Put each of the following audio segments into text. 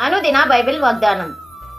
అనుదిన బైబిల్ వాగ్దానం.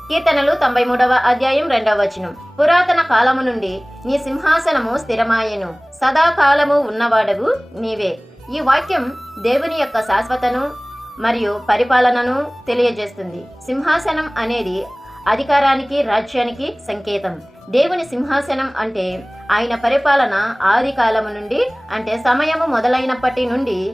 కీర్తనలు తొంభై మూడవ అధ్యాయం రెండవ వచనం. పురాతన కాలము నుండి నీ సింహాసనము స్థిరమాయెను. సదాకాలము ఉన్నవాడవు నీవే. ఈ వాక్యం దేవుని యొక్క శాశ్వతను మరియు పరిపాలనను తెలియజేస్తుంది. సింహాసనం అనేది అధికారానికి రాజ్యానికి సంకేతం. దేవుని సింహాసనం అంటే ఆయన పరిపాలన ఆది కాలము నుండి అంటే సమయము మొదలైనప్పటి నుండి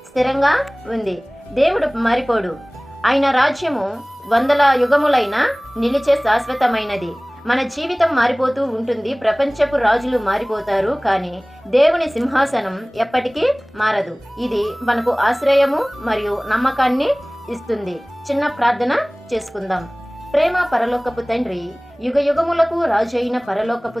స్థిరంగా ఉంది. దేవుడు మారిపోడు. ఆయన రాజ్యము వందల యుగములైన నిలిచే శాశ్వతమైనది. మన జీవితం మారిపోతూ ఉంటుంది ప్రపంచపు రాజులు మారిపోతారు కానీ దేవుని సింహాసనం ఎప్పటికీ మారదు. ఇది మనకు ఆశ్రయము మరియు నమ్మకాన్ని ఇస్తుంది. చిన్న ప్రార్థన చేసుకుందాం. ప్రేమ పరలోకపు తండ్రి యుగ యుగములకు రాజైన పరలోకపు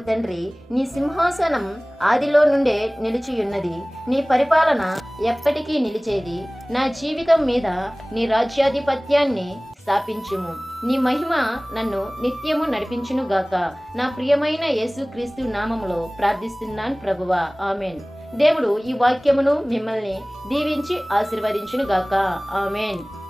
తండ్రి నీ సింహాసనం ఆదిలో నుండే నిలిచియున్నది. నీ పరిపాలన ఎప్పటికీ నిలిచేది. నా జీవితం మీద నీ రాజ్యాధిపత్యాన్ని స్థాపించుము. నీ మహిమ నన్ను నిత్యము నడిపించును గాక. నా ప్రియమైన యేసుక్రీస్తు నామములో ప్రార్థిస్తున్నాను ప్రభువా. ఆమెన్. దేవుడు ఈ వాక్యమును మిమ్మల్ని దీవించి ఆశీర్వదించును గాక. ఆమెన్.